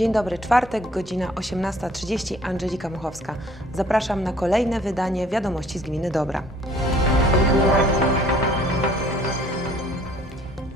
Dzień dobry, czwartek, godzina 18.30, Angelika Muchowska. Zapraszam na kolejne wydanie Wiadomości z Gminy Dobra.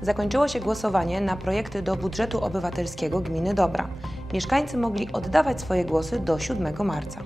Zakończyło się głosowanie na projekty do budżetu obywatelskiego Gminy Dobra. Mieszkańcy mogli oddawać swoje głosy do 7 marca.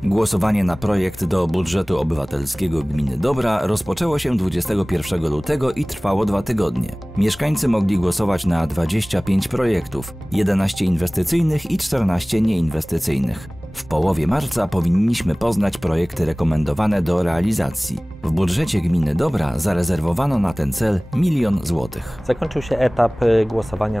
Głosowanie na projekt do budżetu obywatelskiego Gminy Dobra rozpoczęło się 21 lutego i trwało dwa tygodnie. Mieszkańcy mogli głosować na 25 projektów, 11 inwestycyjnych i 14 nieinwestycyjnych. W połowie marca powinniśmy poznać projekty rekomendowane do realizacji. W budżecie Gminy Dobra zarezerwowano na ten cel milion złotych. Zakończył się etap y, głosowania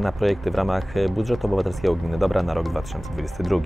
na projekty w ramach y, budżetu obywatelskiego Gminy Dobra na rok 2022.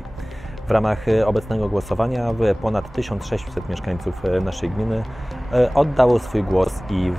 W ramach y, obecnego głosowania ponad 1600 mieszkańców y, naszej gminy y, oddało swój głos i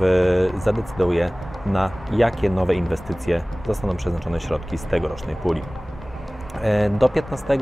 zadecyduje na jakie nowe inwestycje zostaną przeznaczone środki z tegorocznej puli. E, Do 15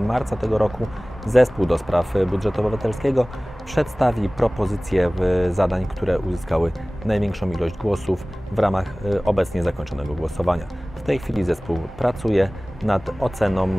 marca tego roku zespół do spraw budżetu obywatelskiego przedstawi propozycje zadań, które uzyskały największą ilość głosów w ramach obecnie zakończonego głosowania. Tej chwili zespół pracuje nad oceną e,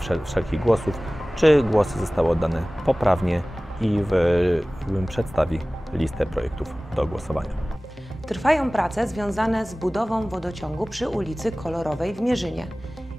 wszel- wszelkich głosów, czy głosy zostały oddane poprawnie i w, przedstawi listę projektów do głosowania. Trwają prace związane z budową wodociągu przy ulicy Kolorowej w Mierzynie.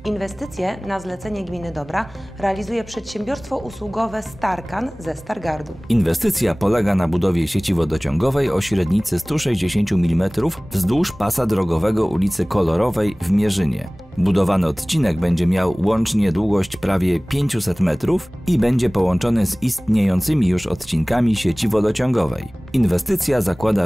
Inwestycje na zlecenie Gminy Dobra realizuje przedsiębiorstwo usługowe Starkan ze Stargardu. Inwestycja polega na budowie sieci wodociągowej o średnicy 160 mm wzdłuż pasa drogowego ulicy Kolorowej w Mierzynie. Budowany odcinek będzie miał łącznie długość prawie 500 metrów i będzie połączony z istniejącymi już odcinkami sieci wodociągowej. Inwestycja zakłada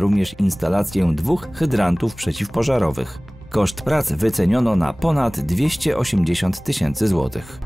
również instalację dwóch hydrantów przeciwpożarowych. Koszt prac wyceniono na ponad 280 tysięcy złotych.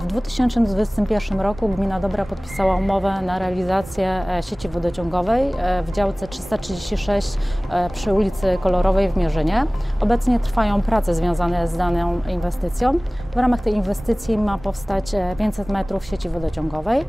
W 2021 roku Gmina Dobra podpisała umowę na realizację e, sieci wodociągowej e, w działce 336 e, przy ulicy Kolorowej w Mierzynie. Obecnie trwają prace związane z daną inwestycją. W ramach tej inwestycji ma powstać e, 500 metrów sieci wodociągowej.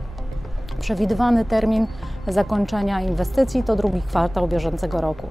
Przewidywany termin zakończenia inwestycji to drugi kwartał bieżącego roku.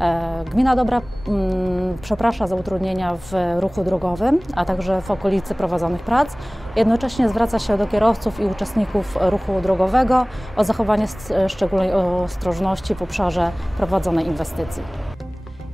E, Gmina Dobra mm, przeprasza za utrudnienia w ruchu drogowym, a także w okolicy prowadzonych prac. Jednocześnie zwraca się do kierowców i uczestników ruchu drogowego o zachowanie s- szczególnej ostrożności w obszarze prowadzonej inwestycji.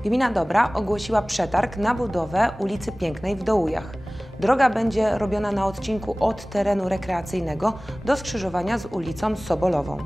Gmina Dobra ogłosiła przetarg na budowę ulicy Pięknej w Dołujach. Droga będzie robiona na odcinku od terenu rekreacyjnego do skrzyżowania z ulicą Sobolową.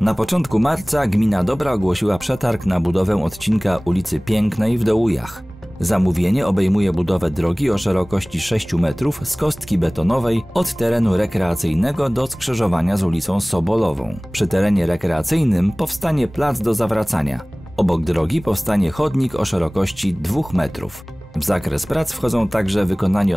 Na początku marca gmina Dobra ogłosiła przetarg na budowę odcinka ulicy Pięknej w Dołujach. Zamówienie obejmuje budowę drogi o szerokości 6 metrów z kostki betonowej od terenu rekreacyjnego do skrzyżowania z ulicą Sobolową. Przy terenie rekreacyjnym powstanie plac do zawracania. Obok drogi powstanie chodnik o szerokości 2 metrów. W zakres prac wchodzą także wykonanie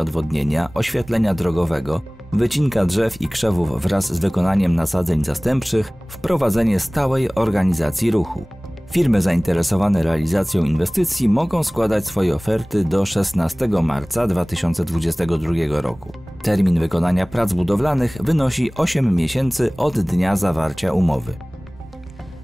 odwodnienia, oświetlenia drogowego, wycinka drzew i krzewów wraz z wykonaniem nasadzeń zastępczych, wprowadzenie stałej organizacji ruchu. Firmy zainteresowane realizacją inwestycji mogą składać swoje oferty do 16 marca 2022 roku. Termin wykonania prac budowlanych wynosi 8 miesięcy od dnia zawarcia umowy.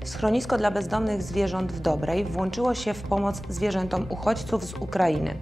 Schronisko dla bezdomnych zwierząt w Dobrej włączyło się w pomoc zwierzętom uchodźców z Ukrainy.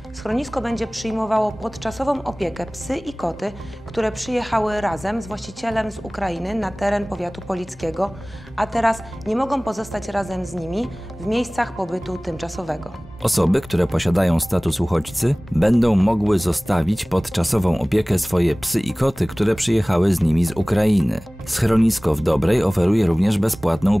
Schronisko będzie przyjmowało podczasową opiekę psy i koty, które przyjechały razem z właścicielem z Ukrainy na teren powiatu polickiego, a teraz nie mogą pozostać razem z nimi w miejscach pobytu tymczasowego. Osoby, które posiadają status uchodźcy, będą mogły zostawić pod czasową opiekę swoje psy i koty, które przyjechały z nimi z Ukrainy. Schronisko w Dobrej oferuje również bezpłatną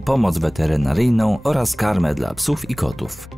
pomoc weterynaryjną oraz karmę dla psów i kotów.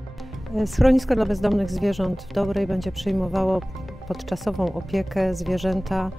Schronisko dla bezdomnych zwierząt w Dobrej będzie przyjmowało podczasową opiekę zwierzęta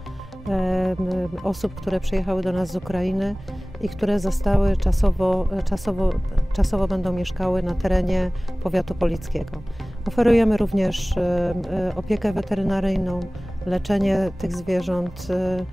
em, osób, które przyjechały do nas z Ukrainy i które zostały czasowo, czasowo, czasowo będą mieszkały na terenie powiatu polickiego. Oferujemy również e, opiekę weterynaryjną, leczenie tych zwierząt, e, e,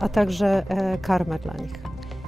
a także e, karmę dla nich.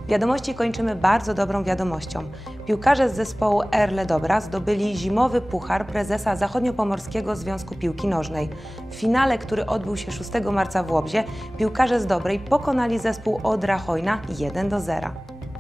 Wiadomości kończymy bardzo dobrą wiadomością. Piłkarze z zespołu Erle Dobra zdobyli zimowy puchar prezesa Zachodniopomorskiego Związku Piłki Nożnej. W finale, który odbył się 6 marca w Łobzie, piłkarze z Dobrej pokonali zespół Odra Hojna 1 do 0.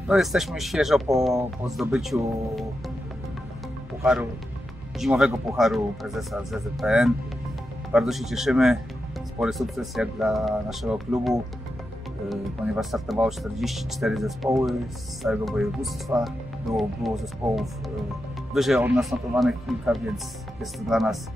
No jesteśmy świeżo po, po zdobyciu pucharu, zimowego pucharu prezesa ZZPN. Bardzo się cieszymy. spory sukces jak dla naszego klubu, ponieważ startowało 44 zespoły z całego województwa. Było, było zespołów y, wyżej od nas notowanych kilka, więc jest to dla nas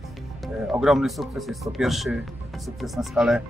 y, ogromny sukces. Jest to pierwszy sukces na skalę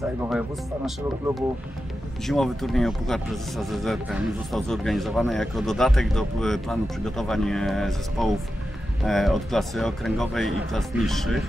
całego województwa naszego klubu. Zimowy turniej o Puchar Prezesa ZZPN został zorganizowany jako dodatek do planu przygotowań e, zespołów e, od klasy okręgowej i klas niższych.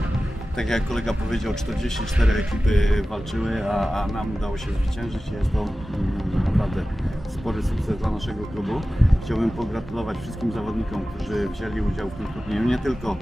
Tak jak kolega powiedział, 44 ekipy walczyły, a, a nam udało się zwyciężyć. Jest to mm, naprawdę spory sukces dla naszego klubu. Chciałbym pogratulować wszystkim zawodnikom, którzy wzięli udział w tym turnieju, nie tylko e,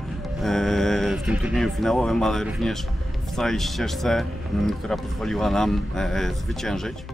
w tym turnieju finałowym, ale również w całej ścieżce, m, która pozwoliła nam e, zwyciężyć.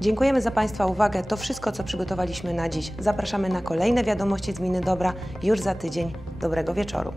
Dziękujemy za Państwa uwagę. To wszystko, co przygotowaliśmy na dziś. Zapraszamy na kolejne wiadomości z Miny Dobra już za tydzień. Dobrego wieczoru.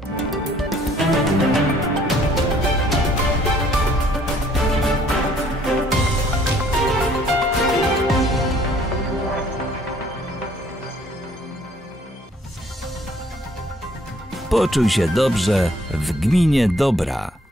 Poczuj się dobrze w gminie Dobra.